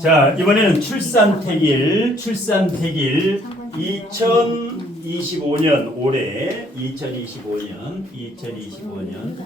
자 이번에는 출산택일 출산택일 2025년 올해 2025년 2025년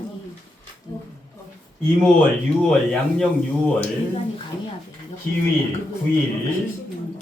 이모월 6월 양력 6월 인간이 강해야 돼. 이렇게. 기휴일 그거 9일 음.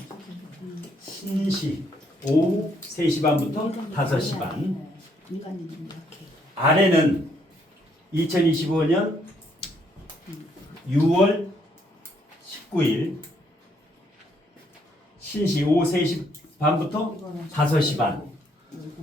신시 오후 3시 반부터 5시 반. 아래는 2025년 6월 19일 신시 오후 3시 반부터 5시 반.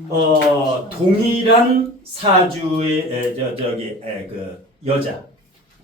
어, 동일한 사주의 에, 저 저기 에, 그 여자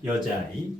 여자아이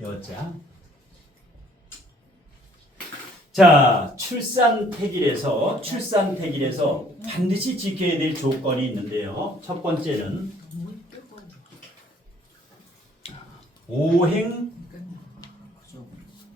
여자 자 출산 택일에서 출산 택일에서 반드시 지켜야 될 조건이 있는데요. 첫 번째는 오행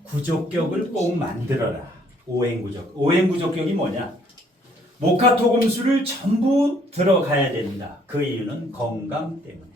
구족격을 꼭 만들어라. 오행 구족. 오행 구족격이 뭐냐? 목화토금수를 전부 들어가야 된다. 그 이유는 건강 때문에.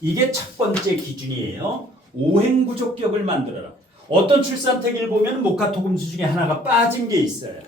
이게 첫 번째 기준이에요. 오행 구족격을 만들어라. 어떤 출산택일 보면 목화토금수 중에 하나가 빠진 게 있어요.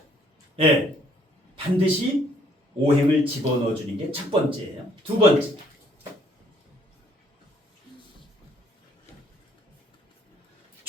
예. 반드시 오행을 집어넣어 주는 게 첫 번째예요. 두 번째.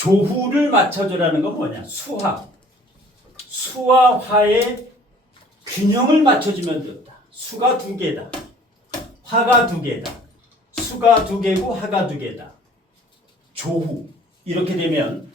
조후를 맞춰주라는 건 뭐냐? 수화. 수와 화의 균형을 맞춰주면 된다. 수가 두 개다. 화가 두 개다. 수가 두 개고 화가 두 개다. 조후. 이렇게 되면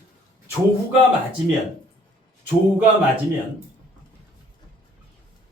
조후가 맞으면 조후가 맞으면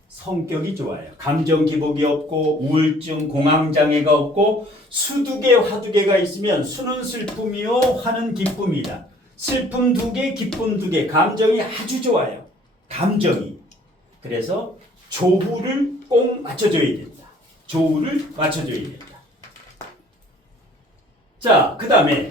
성격이 좋아요. 감정 기복이 없고 우울증, 공황 장애가 없고 수두 개, 화두 개가 있으면 수는 슬픔이요, 화는 기쁨이다. 슬픔 두 개, 기쁨 두 개, 감정이 아주 좋아요. 감정이. 그래서 조후를 꼭 맞춰줘야 된다. 조후를 맞춰줘야 된다. 자, 그 다음에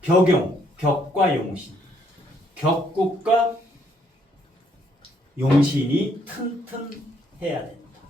벽용, 벽과 용신. 벽국과 용신이 튼튼해야 된다.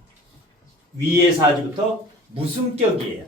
위의 사주부터 무슨 격이에요?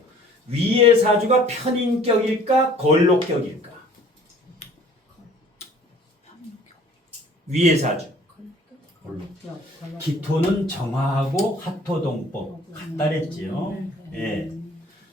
위의 사주가 편인격일까 걸록격일까? 위의 사주. 기토는 정화하고 화토동법 같다랬지요. 예.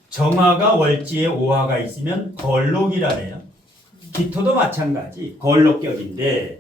정화가 월지에 오화가 있으면 걸록이라래요. 기토도 마찬가지 걸록격인데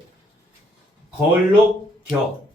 걸록격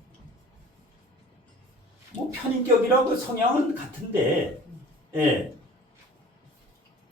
뭐 편인격이라고 성향은 같은데 예.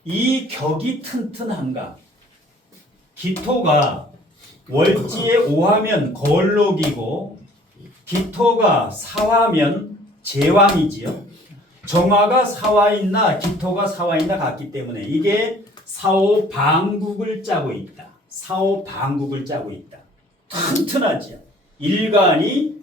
이 격이 튼튼한가 기토가 월지에 오하면 걸록이고 기토가 사화면 제왕이지요. 정화가 사화 있나 기토가 사화 있나 같기 때문에 이게 사오 방국을 짜고 있다. 사오 방국을 짜고 있다. 튼튼하지요. 일간이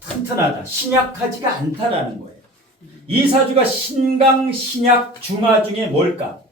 튼튼하다. 신약하지가 않다라는 거예요. 이 사주가 신강, 신약, 중화 중에 뭘까?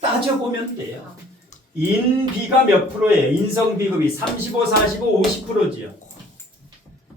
따져보면 돼요. 인비가 몇 프로예요? 인성 비급이 35, 45, 50%지요.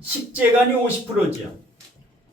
식재간이 50%지요.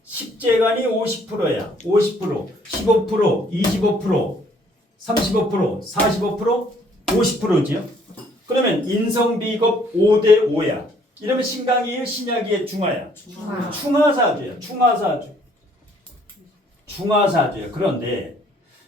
식재간이 50%야. 50%, 15%, 25%, 35%, 45%, 50%지요. 그러면 인성 비급 5대 5야. 이러면 신강이에요, 신약이에요, 중화야. 중간. 충화사주야. 충화사주. 충화사주야. 그런데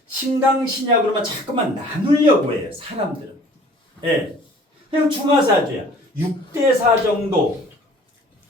신강 신약으로만 자꾸만 나누려고 해요. 사람들은. 예. 그냥 중화사주야. 6대4 정도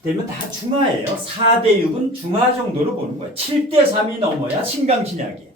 되면 다 중화예요. 4대 6은 중화 정도로 보는 거야. 7대 3이 넘어야 신강 신약이에요.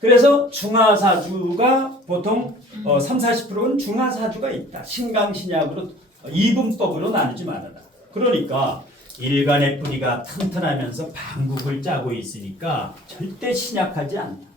그래서 중화 사주가 보통 어, 3, 40%는 중화 사주가 있다. 신강 신약으로 어, 이분법으로 나누지 말아라. 그러니까 일간의 뿌리가 튼튼하면서 방국을 짜고 있으니까 절대 신약하지 않다.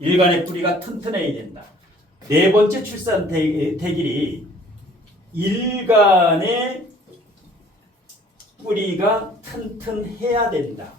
일간의 뿌리가 튼튼해야 된다. 네 번째 출산 대- 대길이 일간의 뿌리가 튼튼해야 된다.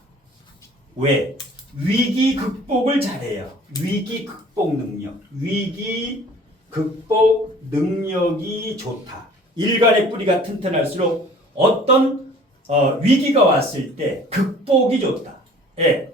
왜? 위기 극복을 잘해요. 위기 극복 능력. 위기 극복 능력이 좋다. 일간의 뿌리가 튼튼할수록 어떤 어, 위기가 왔을 때 극복이 좋다. 예.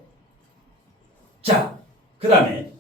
자, 그 다음에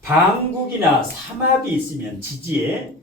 방국이나 삼합이 있으면 지지에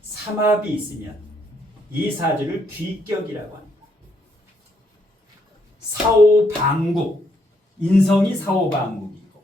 삼합이 있으면 이 사주를 귀격이라고 합니다. 사오방국 인성이 사오방국이고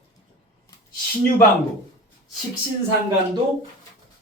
신유방국 식신상간도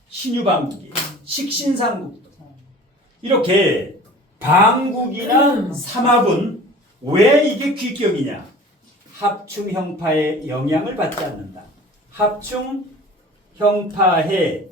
신유방국이에요. 식신상국도 이렇게 방국이나 삼합은 왜 이게 귀격이냐? 합충 형파의 영향을 받지 않는다. 합충 형파의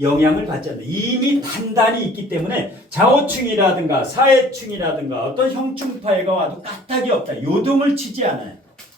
영향을 받지 않는다. 이미 단단히 있기 때문에 좌우충이라든가 사해충이라든가 어떤 형충파해가 와도 까딱이 없다. 요동을 치지 않아요.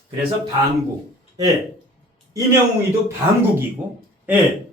그래서 방국. 예. 이명웅이도 방국이고, 예.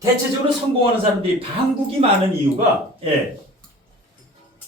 대체적으로 성공하는 사람들이 방국이 많은 이유가, 예.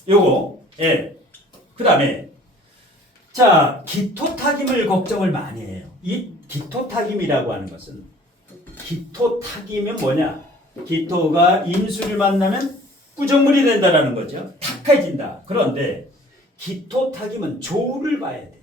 요거, 예. 그 다음에, 자, 기토타김을 걱정을 많이 해요. 이 기토타김이라고 하는 것은, 기토타김은 뭐냐? 기토가 임수를 만나면 꾸정물이 된다라는 거죠. 탁해진다. 그런데 기토타김은 조우를 봐야 돼요.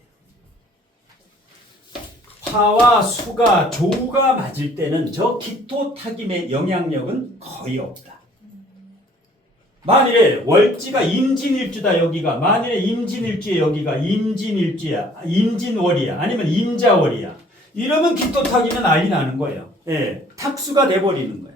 화와 수가 조우가 맞을 때는 저 기토 타김의 영향력은 거의 없다. 만일에 월지가 임진일주다 여기가 만일에 임진일주에 여기가 임진일주야 임진월이야 아니면 임자월이야 이러면 기토 타기는 난리 나는 거예요. 예, 탁수가 돼버리는 거예요.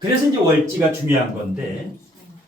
그래서 이제 월지가 중요한 건데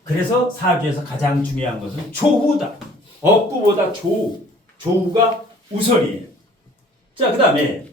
그래서 사주에서 가장 중요한 것은 조후다. 업구보다 조후, 조후가 우선이에요. 자, 그 다음에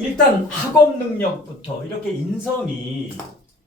일단 학업 능력부터 이렇게 인성이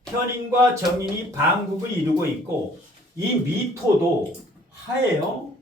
편인과 정인이 방국을 이루고 있고 이 미토도 화예요.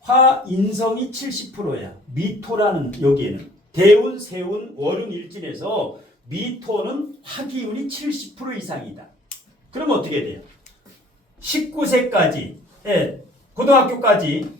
화 인성이 70%야. 미토라는 여기에는 대운, 세운, 월운, 일진에서 미토는 화기운이 70% 이상이다. 그럼 어떻게 돼요? 19세까지 예, 고등학교까지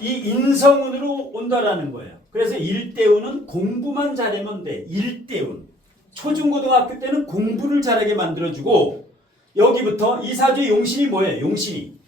이 인성운으로 온다라는 거예요. 그래서 일대운은 공부만 잘하면 돼. 일대운. 초중고등학교 때는 공부를 잘하게 만들어주고 여기부터 이 사주의 용신이 뭐예요? 용신이.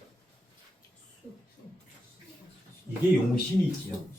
이게 용신이지요.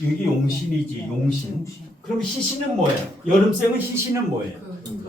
이게 용신이지 용신. 그럼 희신은 뭐예요? 여름생은 희신은 뭐예요?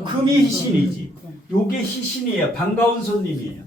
금이 희신이지. 요게 희신이에요. 반가운 손님이에요.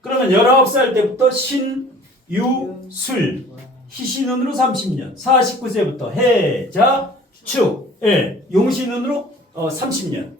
그러면 19살 때부터 신, 유, 술. 희신운으로 30년. 49세부터 해, 자, 축. 예, 용신운으로 어, 30년.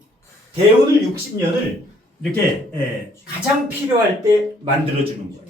대운을 60년을 이렇게 예, 가장 필요할 때 만들어주는 거예요.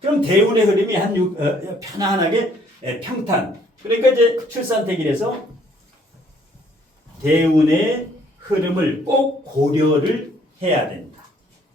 그럼 대운의 흐름이 한 육, 어, 편안하게 예, 평탄. 그러니까 이제 출산택일에서 대운의 흐름을 꼭 고려를 해야 된다.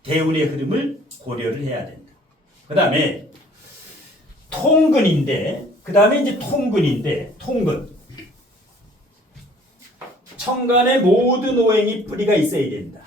대운의 흐름을 고려를 해야 된다. 그 다음에 통근인데, 그 다음에 이제 통근인데, 통근. 천간의 모든 오행이 뿌리가 있어야 된다.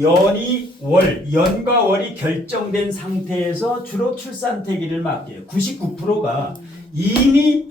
연이 월, 연과 월이 결정된 상태에서 주로 출산 태기를 맡겨요. 99%가 이미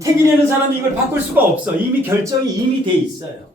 태기 내는 사람이 이걸 바꿀 수가 없어. 이미 결정이 이미 돼 있어요.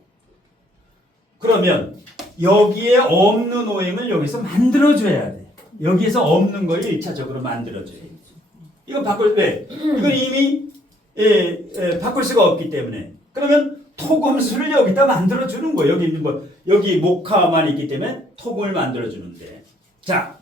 그러면 여기에 없는 오행을 여기서 만들어줘야 돼. 여기에서 없는 걸 1차적으로 만들어줘야 돼. 이거 바꿀 왜? 이건 이미 예, 예, 바꿀 수가 없기 때문에. 그러면 토금수를 여기다 만들어 주는 거예요. 여기 뭐 여기 목화만 있기 때문에 토금을 만들어 주는데. 자,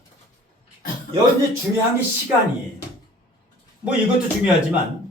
여기 이제 중요한 게 시간이에요. 뭐 이것도 중요하지만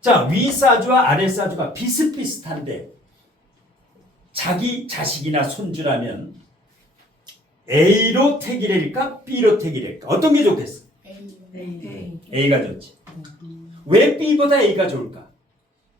자, 위 사주와 아래 사주가 비슷비슷한데 자기 자식이나 손주라면 A로 태기를까 B로 태기를까 어떤 게 좋겠어? A가 좋지. 왜 B보다 A가 좋을까?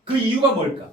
그 이유가 뭘까?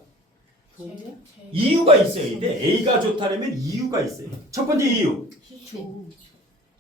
이유가 있어야 돼. A가 좋다면 이유가 있어요. 첫 번째 이유.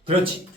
그렇지.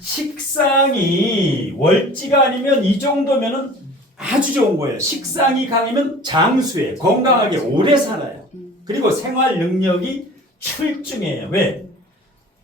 식상이 월지가 아니면 이 정도면은 아주 좋은 거예요. 식상이 강이면 장수해. 건강하게 오래 살아요. 그리고 생활 능력이 출중해요. 왜?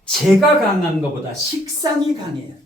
제가 강한 것보다 식상이 강해야 돼.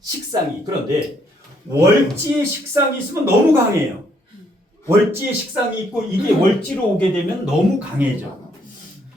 식상이. 그런데 월지에 식상이 있으면 너무 강해요. 월지에 식상이 있고 이게 월지로 오게 되면 너무 강해져.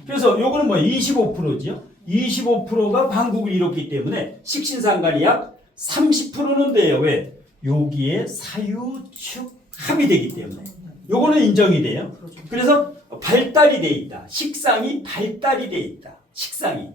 그래서 요거는 뭐 25%죠. 25%가 방국을 이뤘기 때문에 식신상간이 약 30%는 돼요. 왜? 여기에 사유축 합이 되기 때문에. 요거는 인정이 돼요. 그래서 발달이 돼 있다. 식상이 발달이 돼 있다. 식상이.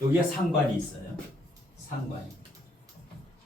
여기가 상관이 있어요. 상관이.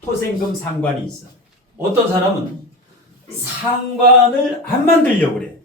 토생금 상관이 있어. 어떤 사람은 상관을 안 만들려고 그래.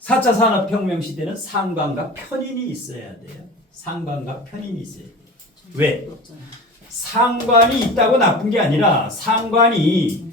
4차 산업혁명 시대는 상관과 편인이 있어야 돼요. 상관과 편인이 있어야 돼요. 왜? 상관이 있다고 나쁜 게 아니라 상관이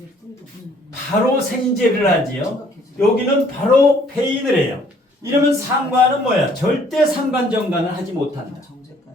바로 생제를 하지요. 여기는 바로 폐인을 해요. 이러면 상관은 뭐야? 절대 상관 정관을 하지 못한다.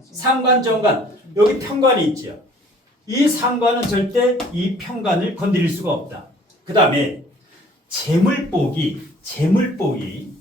상관 정관 여기 평관이 있죠. 이 상관은 절대 이 평관을 건드릴 수가 없다. 그 다음에 재물복이 재물복이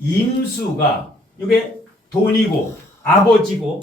임수가 이게 돈이고 아버지고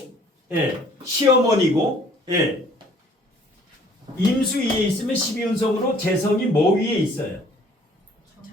예, 시어머니고 예. 임수 위에 있으면 12운성으로 재성이 뭐 위에 있어요?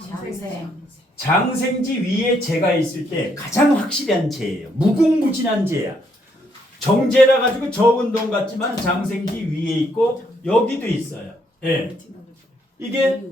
장생. 장생지 위에 재가 있을 때 가장 확실한 재예요. 무궁무진한 재야. 정제라 가지고 적은 돈 같지만 장생지 위에 있고 여기도 있어요. 예. 이게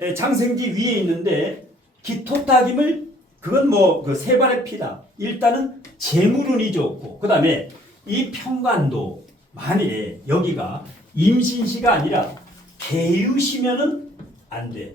예, 장생지 위에 있는데 기토타김을 그건 뭐 그 세 발의 피다. 일단은 재물운이 좋고 그다음에 이 평관도 만일에 여기가 임신시가 아니라 개유시면은 안 돼.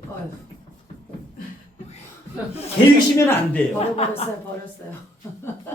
개유시면 안 돼요. 버려버렸어요, 버렸어요.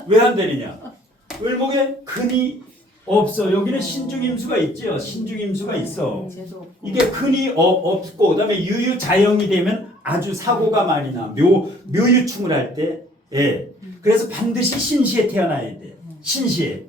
왜 안 되느냐? 을목에 근이 없어. 여기는 신중임수가 있죠. 신중임수가 있어. 없고. 이게 근이 어, 없고 그다음에 유유자영이 되면 아주 사고가 많이 나. 묘 묘유충을 할 때. 예. 그래서 반드시 신시에 태어나야 돼. 신시에.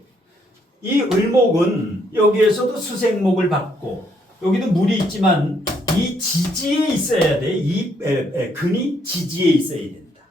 이 을목은 여기에서도 수생목을 받고 여기도 물이 있지만 이 지지에 있어야 돼. 이 에, 에, 근이 지지에 있어야 된다.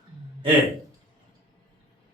예.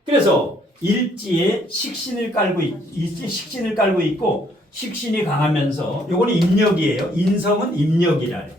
그래서 일지에 식신을 깔고 있, 일지 식신을 깔고 있고 식신이 강하면서 요거는 임력이에요. 인성은 임력이라 래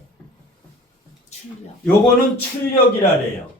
출력. 요거는 출력이라 래요.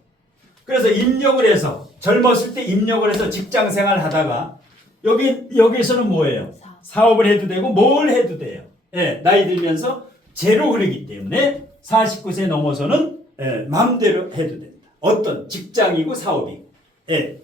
그래서 임력을 해서 젊었을 때 임력을 해서 직장 생활 하다가 여기 여기서는 뭐예요? 사. 사업 을 해도 되고 뭘 해도 돼요. 예, 나이 들면서 제로 흐르기 때문에 49세 넘어서는 예, 마음대로 해도 된다. 어떤 직장이고 사업이고. 예.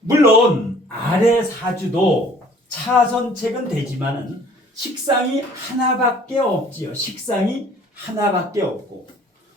물론 아래 사주도 차선책은 되지만은 식상이 하나밖에 없지요. 식상이 하나밖에 없고.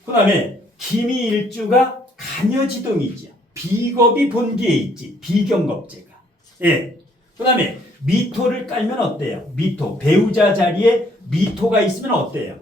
그 다음에 기미 일주가 간여지동이지요. 비겁이 본기에 있지. 비경겁제가. 예. 그 다음에 미토를 깔면 어때요? 미토 배우자 자리에 미토가 있으면 어때요?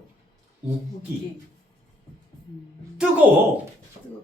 웃기. 뜨거워.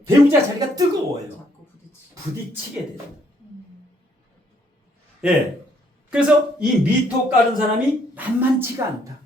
배우자 자리가 뜨거워요. 부딪히. 부딪히게 된다. 예. 그래서 이 미토 깔은 사람이 만만치가 않다.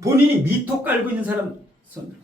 본인이 미토 깔고 있는 사람 손.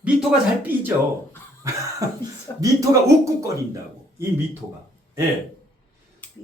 미토가 잘 삐죠. 미토가 웃고거린다고. 이 미토가. 예.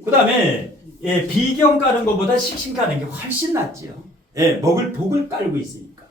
그 다음에 예, 비경 까는 것보다 식신 까는 게 훨씬 낫지요. 예, 먹을 복을 깔고 있으니까.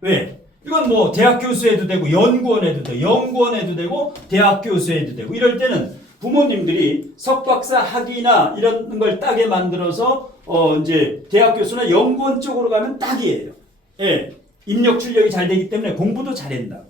왜? 이건 뭐 대학 교수 해도 되고 연구원 해도 되고 연구원 해도 되고 대학 교수 해도 되고 이럴 때는 부모님들이 석박사 학위나 이런 걸 따게 만들어서 어 이제 대학 교수나 연구원 쪽으로 가면 딱이에요. 예. 입력 출력이 잘 되기 때문에 공부도 잘한다.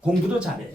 공부도 잘해.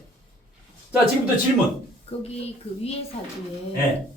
자, 지금부터 질문. 거기 그 위에 사주에 예.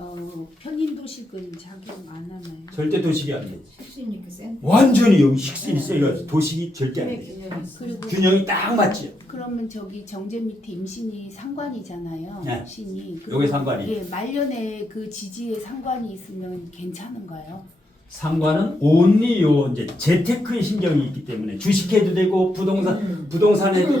어, 편인 도식은 작용 안 하나요? 절대 도식이 안 되지. 식신이 그 센. 완전히 여기 식신이 있어. 이거 도식이 절대 안 돼. 균형이 있어. 그리고 균형이 딱 맞죠. 그러면 저기 정제 밑에 임신이 상관이잖아요. 네. 신이. 그- 요게 상관이. 예, 말년에 그 지지에 상관이 있으면 괜찮은가요? 상관은 온리 요 이제 재테크의 신경이 있기 때문에 주식해도 되고 부동산 부동산 해도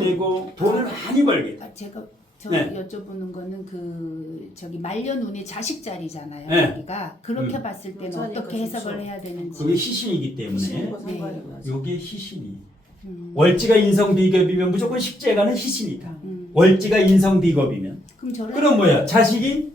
되고 돈을 많이 벌게. 돼. 아, 제가 저 네. 여쭤보는 거는 그 저기 말년 운의 자식 자리잖아요. 네. 여기가 그렇게 음. 봤을 때는 그렇죠. 어떻게 해석을 그렇죠. 해야 되는지. 그게 희신이기 때문에 상관이고요. 요게 희신이. 음, 월지가 인성 비겁이면 무조건 식재가는 희신이다. 음. 월지가 인성 비겁이면 그럼 저런 그럼 뭐야? 자식이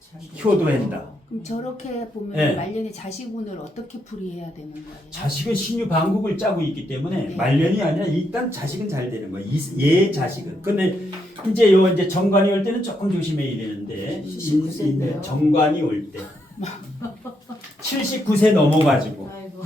잘 효도한다. 그럼 저렇게 보면 네. 말년에 자식 운을 어떻게 풀이해야 되는 거예요? 자식은 신유 방국을 짜고 있기 때문에 네. 말년이 아니라 일단 자식은 잘 되는 거야. 이- 얘 자식은. 근데 음, 이제 요 이제 정관이 올 때는 조금 조심해야 되는데 음, 79세 인데요. 인- 정관이 올 때 79세 넘어가지고 아이고.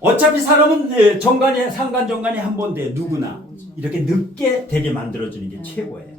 어차피 사람은 예, 정관이 상관 정관이 한 번 돼 누구나 이렇게 늦게 되게 만들어주는 게 최고예요.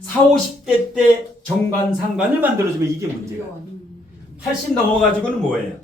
4, 50대 때 정관 상관을 만들어주면 이게 문제가. 80 넘어가지고는 뭐예요?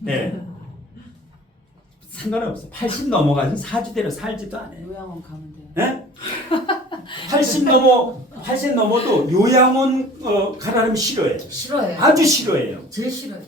네. 상관없어. 80 넘어가지고 사주대로 살지도 않아요. 요양원 가면 돼. 네? 80 넘어 80 넘어도 요양원 어, 가라면 싫어해요. 싫어해요. 아주 싫어해요. 제일 싫어요.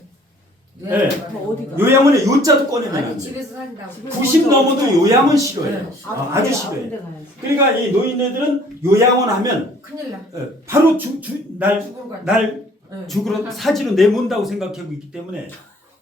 네. 그럼 어디가? 요양원에 요자도 꺼내면 안 아니 돼. 집에서 산다고. 90 넘어도 요양원 싫어해요. 네. 아, 아주 가야지. 그러니까 이 노인네들은 요양원 하면 큰일 나. 어, 바로 주 주 날 죽으러 가. 날 네. 죽으러 사지로 내몬다고 생각하고 있기 때문에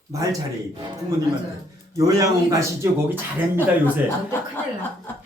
말 잘해 부모님한테 맞아요. 요양원 가시죠 거기 잘합니다 요새 큰일 나.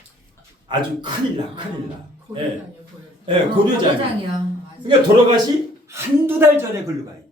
아주 큰일 나 큰일 나 예, 고려장이요 고려. 예 고려장 고려장이야. 맞아. 그러니까 돌아가시 한두 달 전에 글로 가야 돼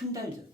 한 달 전.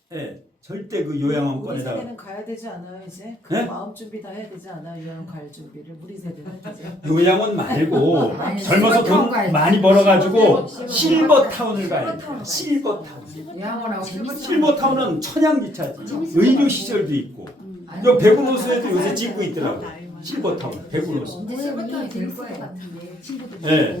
예 절대 그 요양원 우리 꺼내다가 세대는 가야 되지 않아요 이제? 그 네? 마음 준비 다 해야 되지 않아요? 요양 갈 준비를 우리 세대는 이제. 요양원 말고 아니, 젊어서 실버타운 돈 가야지. 많이 벌어가지고 실버타운. 실버타운을 가야 돼 실버타운 실버타운 요양원하고 실버타운은 천양지차지 의료 시설도 있고 아니, 저 백운호수에도 요새 짓고 있더라고 실버타운 백운호수 이제 실버타운이 될 거예요. 친구들 네.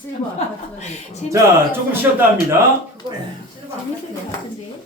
실버 아파트가 있고. 자 조금 쉬었다 합니다 그거 실버 재밌을 것 아파트야. 같은데.